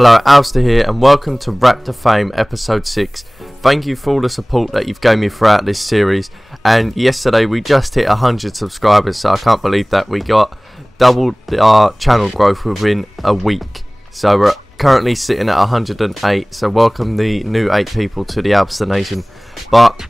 Hello, Albsterz here, and welcome to Wrap To Frame Episode 6. Thank you for all the support that you've given me throughout this series. And yesterday we just hit 100 subscribers, so I can't believe that we got doubled our channel growth within a week. So we're currently sitting at 108, so welcome the new 8 people to the Albsterz Nation. But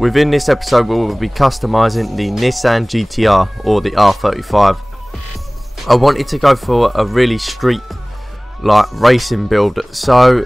within this episode we will be customizing the Nissan GTR or the R35. I wanted to go for a really street like racing build. So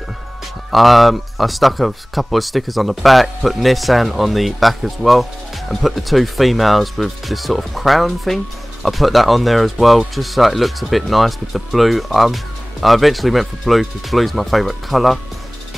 um, I stuck a couple of stickers on the back put Nissan on the back as well and put the two females with this sort of crown thing. I put that on there as well just so it looks a bit nice with the blue. Um, I eventually went for blue because blue is my favourite colour.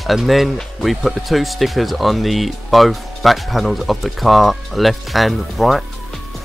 And then we put the two stickers on the both back panels of the car left and right.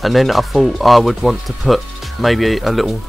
And then I thought I would want to put maybe a little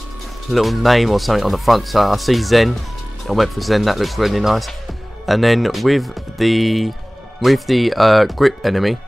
little name or something on the front. So I see Zen. I went for Zen. That looks really nice. And then with the with the uh, grip enemy,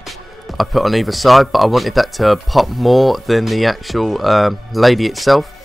I put on either side, but I wanted that to pop more than the actual um, lady itself.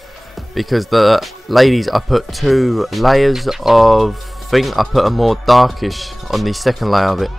Because the ladies, I put two layers of thing. I put a more darkish on the second layer of it.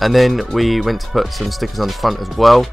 And then we went to put some stickers on the front as well.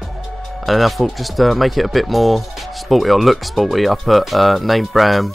And then I thought just to make it a bit more sporty or look sporty, I put uh, name brand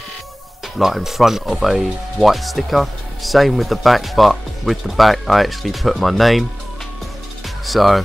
like in front of a white sticker. Same with the back, but with the back I actually put my name. So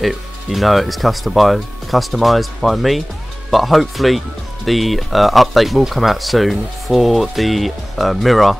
it you know it's customized customized by me. But hopefully the uh, update will come out soon for the uh, mirror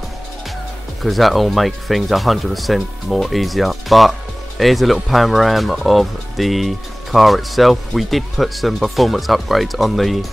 because that will make things 100% more easier. But here's a little panorama of the car itself. We did put some performance upgrades on the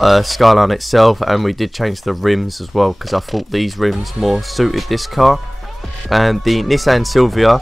uh, Skyline itself and we did change the rims as well because I thought these rims more suited this car. And the Nissan Silvia,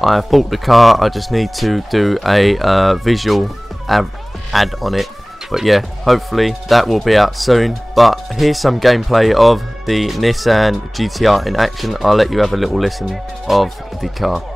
I have bought the car, I just need to do a uh, visual add on it. But yeah, hopefully that will be out soon. But here's some gameplay of the Nissan GTR in action. I'll let you have a little listen of the car.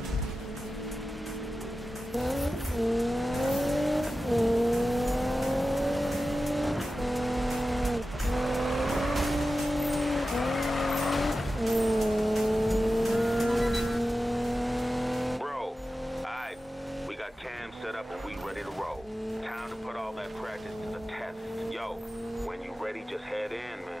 Just head in, man.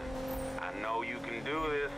I know you can do this.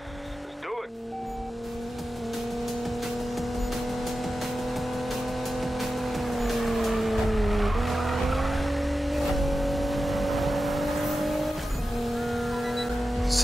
Let's do it.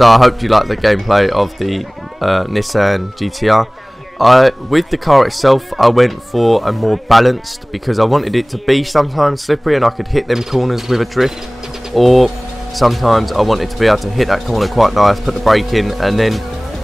So I hope you like the gameplay of the uh, Nissan GTR. I, with the car itself, I went for a more balanced because I wanted it to be sometimes slippery and I could hit them corners with a drift, or sometimes I wanted to be able to hit that corner quite nice, put the brake in, and then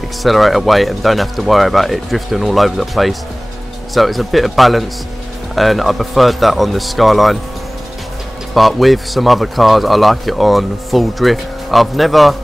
accelerate away and don't have to worry about it drifting all over the place. So it's a bit of balance, and I preferred that on the Skyline. But with some other cars, I like it on full drift. I've never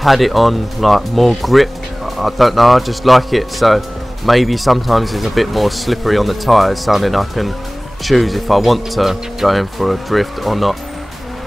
had it on like more grip. I don't know. I just like it so maybe sometimes it's a bit more slippery on the tyres something I can choose if I want to go in for a drift or not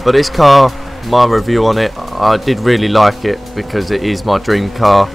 but this car my review on it I did really like it because it is my dream car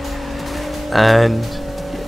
and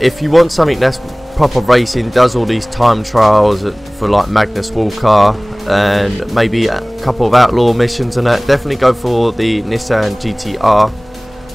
if you want something that's proper racing does all these time trials for like Magnus Walker and maybe a couple of outlaw missions and that definitely go for the Nissan GTR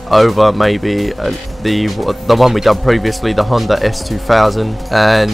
over maybe uh, the the one we done previously, the Honda S2000, and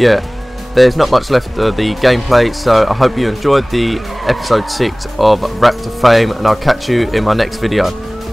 yeah, there's not much left of the gameplay. So I hope you enjoyed the episode six of Wrap To Frame, and I'll catch you in my next video.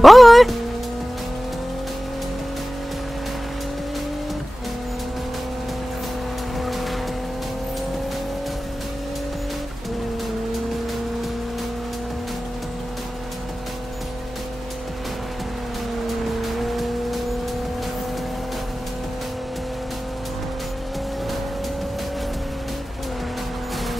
Bye.